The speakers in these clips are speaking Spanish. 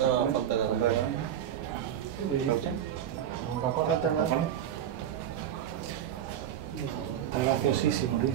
No, falta nada. Falta nada. Está graciosísimo, tío.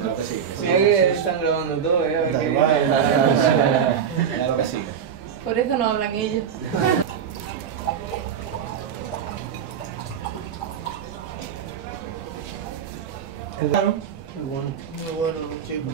Claro que sí. Mira que están grabando todo, ¿eh? Da Que- igual, Claro que sí. Por eso no hablan ellos. Es claro, es bueno. Muy bueno, chicos.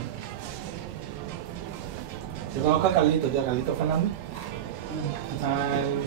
Yo conozco a Carlito, tío, a Carlito Fernández.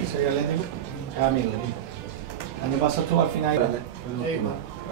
El Sevilla Atlético. Es amigo. El año pasado estuvo al final. Sí.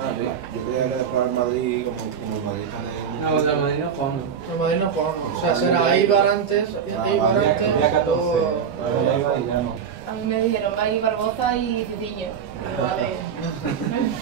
Ah, sí. Yo creía que después el Madrid, como, como el Madrid está No, contra el Madrid no jugamos. El Madrid no jugamos. O sea, será Ibar antes. Ah, Ibar antes. Día 14. o- Ahora ya iba y ya no. A mí me dijeron, ir Barbosa y. Digo, Vale.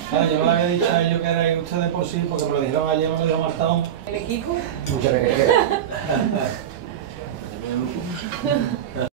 Claro, yo me había dicho a ellos que erais ustedes por sí, porque me lo dijeron ayer, me lo dijo Martón. El equipo. Muchas gracias.